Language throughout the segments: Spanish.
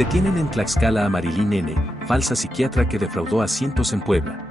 Detienen en Tlaxcala a Marilyn N., falsa psiquiatra que defraudó asientos en Puebla.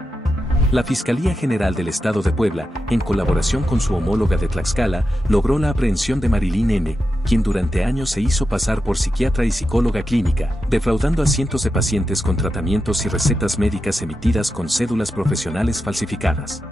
La Fiscalía General del Estado de Puebla, en colaboración con su homóloga de Tlaxcala, logró la aprehensión de Marilyn N., quien durante años se hizo pasar por psiquiatra y psicóloga clínica, defraudando a cientos de pacientes con tratamientos y recetas médicas emitidas con cédulas profesionales falsificadas.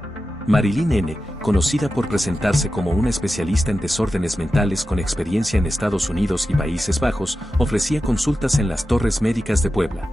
Marilyn N., conocida por presentarse como una especialista en desórdenes mentales con experiencia en Estados Unidos y Países Bajos, ofrecía consultas en las Torres Médicas de Puebla.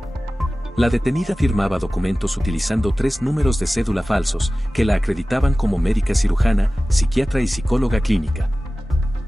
La detenida firmaba documentos utilizando tres números de cédula falsos, que la acreditaban como médica cirujana, psiquiatra y psicóloga clínica.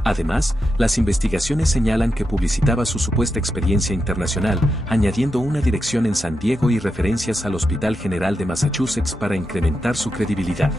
Además, las investigaciones señalan que publicitaba su supuesta experiencia internacional, añadiendo una dirección en San Diego y referencias al Hospital General de Massachusetts para incrementar su credibilidad.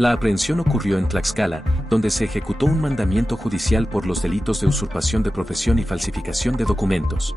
La aprehensión ocurrió en Tlaxcala, donde se ejecutó un mandamiento judicial por los delitos de usurpación de profesión y falsificación de documentos.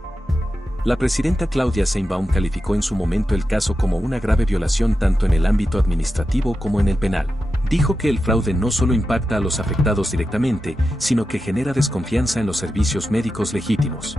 La presidenta Claudia Seinbaum calificó en su momento el caso como una grave violación tanto en el ámbito administrativo como en el penal. Dijo que el fraude no solo impacta a los afectados directamente, sino que genera desconfianza en los servicios médicos legítimos.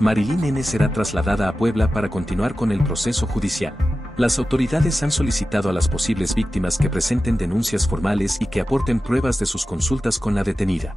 Marilyn N. será trasladada a Puebla para continuar con el proceso judicial. Las autoridades han solicitado a las posibles víctimas que presenten denuncias formales y que aporten pruebas de sus consultas con la detenida.